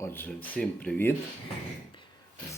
Отже, всім привіт!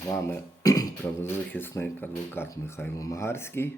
З вами правозахисник адвокат Михайло Магарський.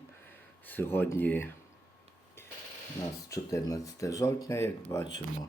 Сьогодні у нас 14 жовтня, як бачимо,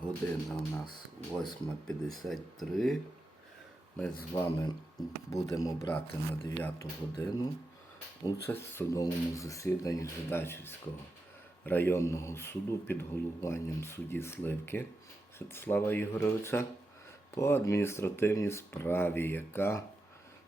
година у нас 8.53. Ми з вами будемо брати на 9 годину участь в судовому засіданні Жидачівського районного суду під головуванням судді Сливки Святослава Ігоровича по адміністративній справі, яка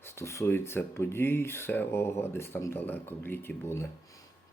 стосується подій ще ого, десь там далеко в літі були,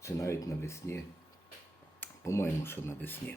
чи навіть навесні. По-моєму, що навесні.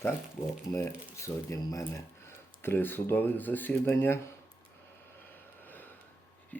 Так, бо ми сьогодні в мене три судових засідання.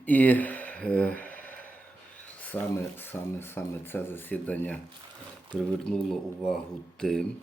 І е, саме, саме, саме це засідання привернуло увагу тим,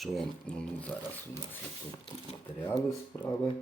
що ну, зараз у нас є тут матеріали справи.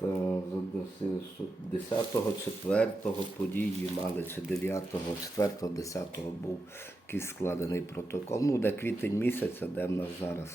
Та задосі, що 10-го, 4-го події мали, чи 9-го, 4-го, 10-го був якийсь складений протокол. Ну, де квітень місяця, де в нас зараз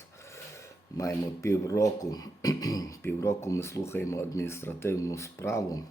маємо півроку. півроку ми слухаємо адміністративну справу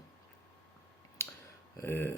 е,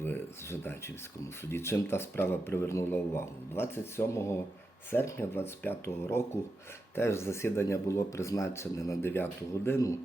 в Жидачівському суді. Чим та справа привернула увагу? 27 серпня 25 року теж засідання було призначене на 9 годину.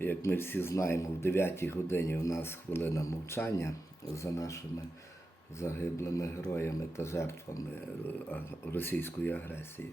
Як ми всі знаємо, в 9 годині у нас хвилина мовчання за нашими загиблими героями та жертвами е, російської агресії.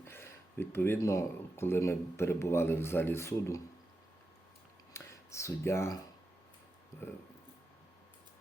Відповідно, коли ми перебували в залі суду, суддя е,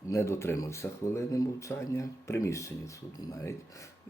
не дотримався хвилини мовчання, в приміщенні суду навіть.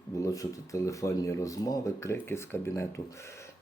Було чути телефонні розмови, крики з кабінету.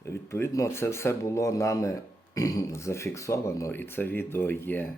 Відповідно, це все було нами зафіксовано, і це відео є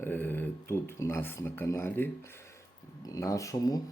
е, тут у нас на каналі нашому,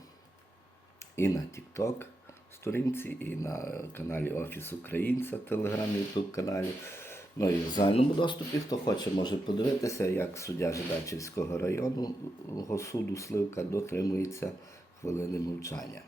і на TikTok сторінці, і на каналі Офіс Українця, Телеграм, Ютуб каналі. Ну і в загальному доступі, хто хоче, може подивитися, як суддя Жидачівського районного суду Сливка дотримується хвилини мовчання.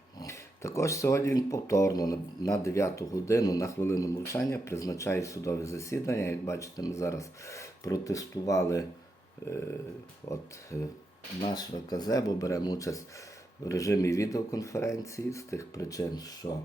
Також сьогодні він повторно на- на 9 годину на хвилину мовчання призначає судове засідання. Як бачите, ми зараз протестували е, от, е, наш ВКЗ, бо беремо участь в режимі відеоконференції з тих причин, що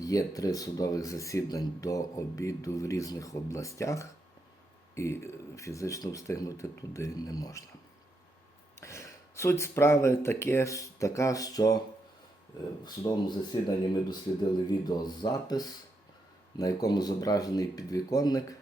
є три судових засідань до обіду в різних областях, і фізично встигнути туди не можна. Суть справи таке, така, що е, в судовому засіданні ми дослідили відеозапис, на якому зображений підвіконник,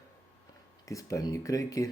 якісь певні крики.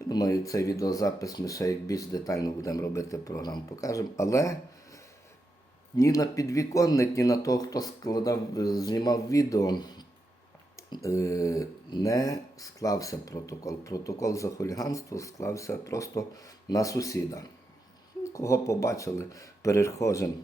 Думаю, цей відеозапис ми ще як більш детально будемо робити програм, покажемо. Але ні на підвіконник, ні на того, хто складав, знімав відео, е, не склався протокол. Протокол за хуліганство склався просто на сусіда. Кого побачили перехожим,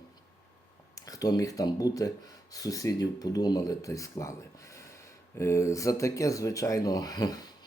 хто міг там бути, сусідів подумали та й склали. Е, За таке, звичайно,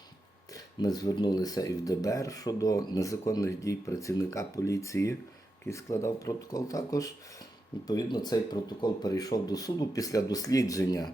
ми звернулися і в ДБР щодо незаконних дій працівника поліції, який складав протокол. Також, відповідно, цей протокол перейшов до суду після дослідження.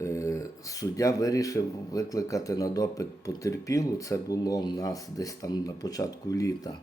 Е, Суддя вирішив викликати на допит потерпілу. Це було в нас десь там на початку літа.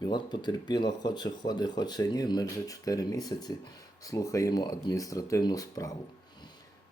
І от потерпіла, хоче ходить, хоче ні. Ми вже 4 місяці слухаємо адміністративну справу.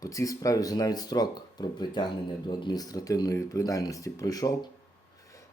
По цій справі вже навіть строк про притягнення до адміністративної відповідальності пройшов,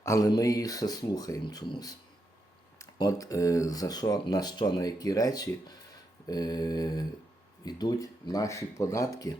але ми її ще слухаємо чомусь. От е, за що, на що, на які речі е, йдуть наші податки,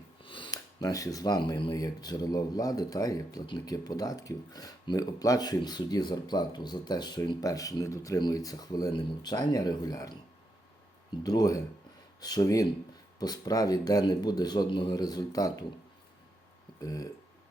наші з вами, ми як джерело влади, та, як платники податків, ми оплачуємо судді зарплату за те, що він перше не дотримується хвилини мовчання регулярно. Друге, що він по справі, де не буде жодного результату, е,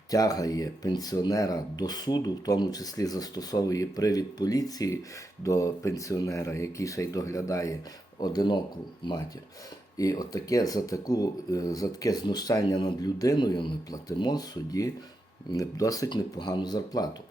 тягає пенсіонера до суду, в тому числі застосовує привід поліції до пенсіонера, який ще й доглядає одиноку матір. І от таке, за, таку, е, за таке знущання над людиною ми платимо судді не- досить непогану зарплату.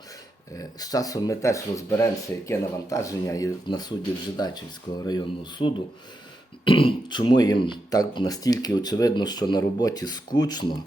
Е, З часом ми теж розберемося, яке навантаження є на суддів Жидачівського районного суду. Чому їм так настільки очевидно, що на роботі скучно,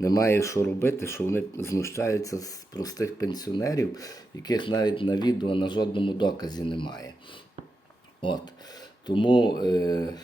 немає що робити, що вони знущаються з простих пенсіонерів, яких навіть на відео на жодному доказі немає. От. Тому е,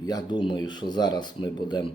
я думаю, що зараз ми будемо.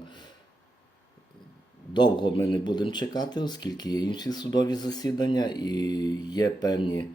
Довго ми не будемо чекати, оскільки є інші судові засідання і є певні,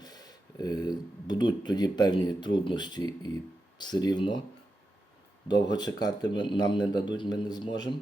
е, будуть тоді певні труднощі і все рівно довго чекати нам не дадуть, ми не зможемо.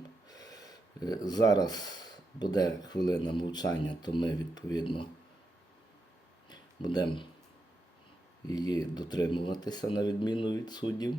Е, Зараз буде хвилина мовчання, то ми відповідно будемо її дотримуватися на відміну від суддів.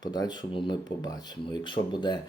Подальшому ми побачимо. Якщо буде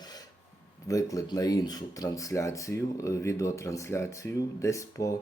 виклик на іншу трансляцію, е, відеотрансляцію десь по,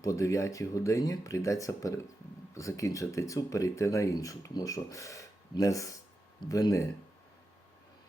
по 9 годині, прийдеться закінчити цю, перейти на іншу, тому що не з вини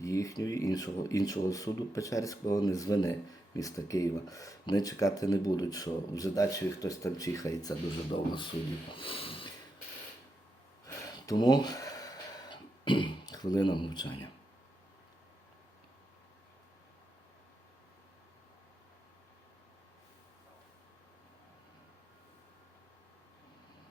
їхньої, іншого, іншого суду Печерського, не з вини міста Києва. Вони чекати не будуть, що в Жидачеві хтось там чихається дуже довго судді. Тому хвилина мовчання.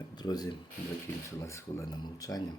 Так, друзі, закінчилась хвилина мовчання.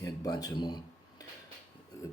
Як бачимо,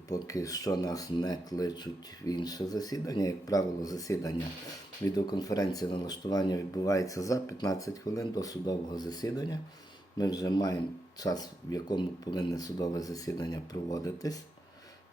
поки що нас не кличуть в інше засідання. Як правило, засідання відеоконференції налаштування відбувається за 15 хвилин до судового засідання. Ми вже маємо час, в якому повинне судове засідання проводитись,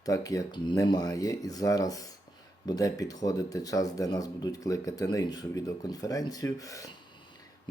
так як немає. І зараз буде підходити час, де нас будуть кликати на іншу відеоконференцію.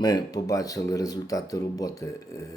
Ми побачили результати роботи е,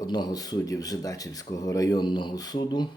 одного з суддів Жидачівського районного суду,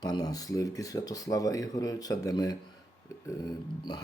пана Сливки Святослава Ігоровича, де ми е,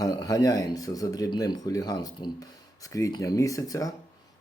ганяємося за дрібним хуліганством з квітня місяця,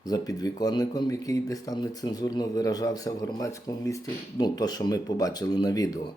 за підвіконником, який десь там нецензурно виражався в громадському місті. Ну, то, що ми побачили на відео.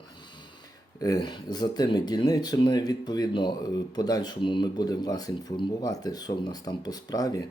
Е, За тими дільничими, відповідно, е, в подальшому ми будемо вас інформувати, що в нас там по справі.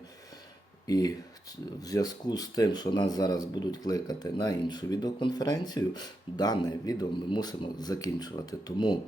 І в зв'язку з тим, що нас зараз будуть кликати на іншу відеоконференцію, дане відео ми мусимо закінчувати. Тому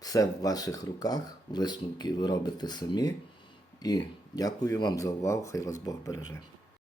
все в ваших руках, висновки ви робите самі. І дякую вам за увагу. Хай вас Бог береже.